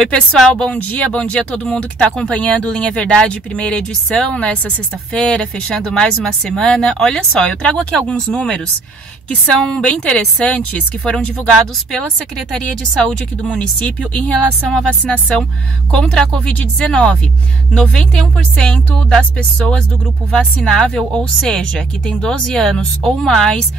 Oi, pessoal, bom dia. Bom dia a todo mundo que está acompanhando Linha Verdade, primeira edição, nessa sexta-feira, fechando mais uma semana. Olha só, eu trago aqui alguns números que são bem interessantes, que foram divulgados pela Secretaria de Saúde aqui do município em relação à vacinação contra a Covid-19. 91% das pessoas do grupo vacinável, ou seja, que tem 12 anos ou mais,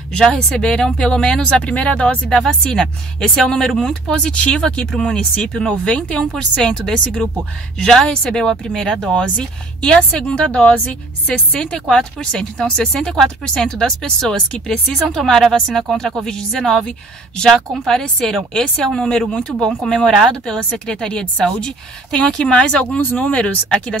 já receberam pelo menos a primeira dose da vacina. Esse é um número muito positivo aqui para o município. 91% desse grupo já recebeu a primeira dose e a segunda dose 64%. Então, 64% das pessoas que precisam tomar a vacina contra a Covid-19 já compareceram. Esse é um número muito bom comemorado pela Secretaria de Saúde. Tenho aqui mais alguns números aqui da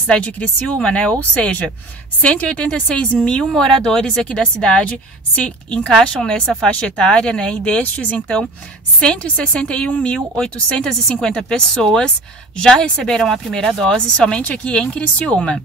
cidade de Criciúma, né? Ou seja, 186 mil moradores aqui da cidade se encaixam nessa faixa etária, né? E destes, então, 161.850 pessoas já receberam a primeira dose somente aqui em Criciúma.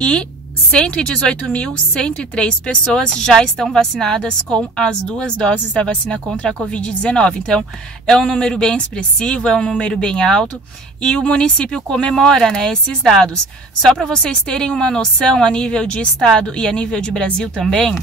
E 118.103 pessoas já estão vacinadas com as duas doses da vacina contra a Covid-19. Então, é um número bem expressivo, é um número bem alto e o município comemora né, esses dados. Só para vocês terem uma noção a nível de estado e a nível de Brasil também.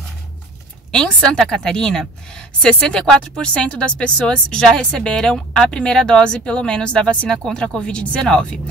Em Santa Catarina, 64% das pessoas já receberam a primeira dose, pelo menos, da vacina contra a Covid-19.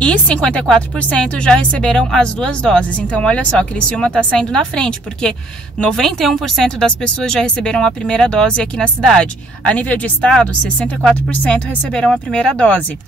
E 54% já receberam as duas doses. Então, olha só, Criciúma está saindo na frente, porque 91% das pessoas já receberam a primeira dose aqui na cidade. A nível de estado, 64% receberam a primeira dose.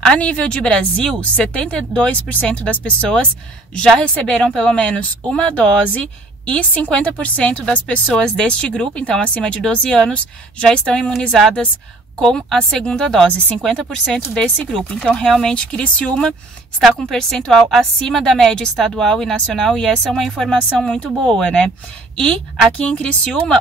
A nível de Brasil, 72% das pessoas já receberam pelo menos uma dose e 50% das pessoas deste grupo, então acima de 12 anos, já estão imunizadas com a segunda dose, 50% desse grupo. Então, realmente, Criciúma está com um percentual acima da média estadual e nacional, e essa é uma informação muito boa, né? E aqui em Criciúma,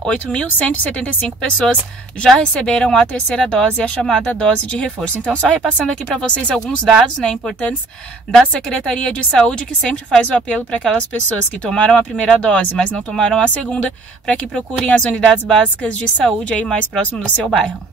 8.175 pessoas já receberam a terceira dose, a chamada dose de reforço. Então, só repassando aqui para vocês alguns dados né, importantes da Secretaria de Saúde, que sempre faz o apelo para aquelas pessoas que tomaram a primeira dose, mas não tomaram a segunda, para que procurem as unidades básicas de saúde aí mais próximo do seu bairro.